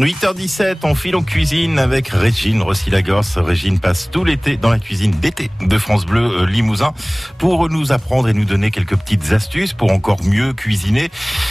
8h17, on file en cuisine avec Régine Rossi-Lagorce. Régine passe tout l'été dans la cuisine d'été de France Bleu euh, Limousin pour nous apprendre et nous donner quelques petites astuces pour encore mieux cuisiner.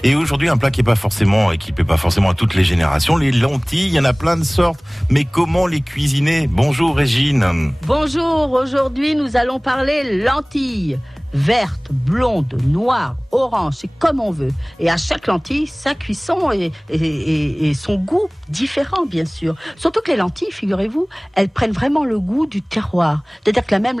Et aujourd'hui, un plat qui est pas forcément, plaît pas forcément à toutes les générations, les lentilles. Il y en a plein de sortes. Mais comment les cuisiner? Bonjour Régine. Bonjour, aujourd'hui nous allons parler lentilles verte, blonde, noire, orange, c'est comme on veut. Et à chaque lentille, sa cuisson et, et, son goût différent, bien sûr. Surtout que les lentilles, figurez-vous, elles prennent vraiment le goût du terroir. C'est-à-dire que la même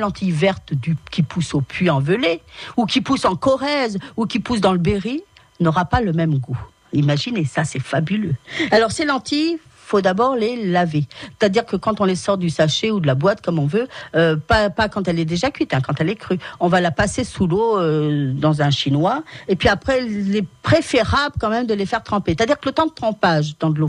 lentille verte qui pousse au puits en Velay, ou qui pousse en Corrèze, ou qui pousse dans le Berry, n'aura pas le même goût. Imaginez, ça c'est fabuleux. Alors ces lentilles, faut d'abord les laver. C'est-à-dire que quand on les sort du sachet ou de la boîte, comme on veut, euh, pas, pas quand elle est déjà cuite, hein, quand elle est crue. On va la passer sous l'eau euh, dans un chinois. Et puis après, il est préférable quand même de les faire tremper. C'est-à-dire que le temps de trempage dans de l'eau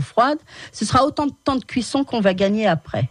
froide, ce sera autant de temps de cuisson qu'on va gagner après.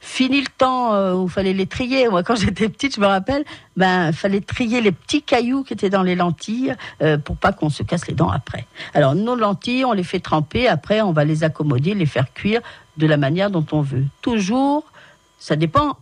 Fini le temps euh, où fallait les trier. Moi, quand j'étais petite, je me rappelle, ben, fallait trier les petits cailloux qui étaient dans les lentilles euh, pour pas qu'on se casse les dents après. Alors, nos lentilles, on les fait tremper. Après, on va les accommoder, les faire cuire de la manière dont on veut. Toujours, ça dépend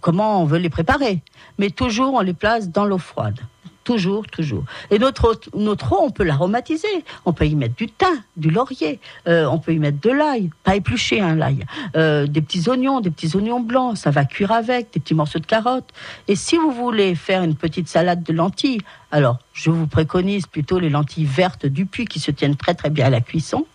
comment on veut les préparer. Mais toujours, on les place dans l'eau froide. Toujours, toujours. Et notre, notre eau, on peut l'aromatiser. On peut y mettre du thym, du laurier. Euh, on peut y mettre de l'ail, pas épluché, hein, l'ail. Euh, des petits oignons, des petits oignons blancs. Ça va cuire avec, des petits morceaux de carottes. Et si vous voulez faire une petite salade de lentilles, alors je vous préconise plutôt les lentilles vertes du puits qui se tiennent très très bien à la cuisson.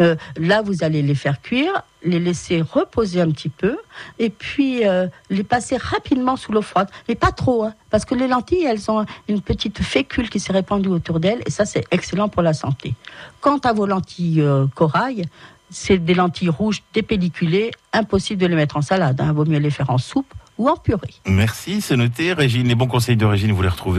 Euh, là, vous allez les faire cuire, les laisser reposer un petit peu, et puis euh, les passer rapidement sous l'eau froide, mais pas trop, hein, parce que les lentilles, elles ont une petite fécule qui s'est répandue autour d'elles, et ça, c'est excellent pour la santé. Quant à vos lentilles euh, corail, c'est des lentilles rouges dépelliculées, impossible de les mettre en salade, hein, vaut mieux les faire en soupe ou en purée. Merci, c'est noté. Régine, les bons conseils de Régine, vous les retrouvez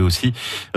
aussi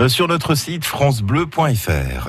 sur notre site francebleu.fr.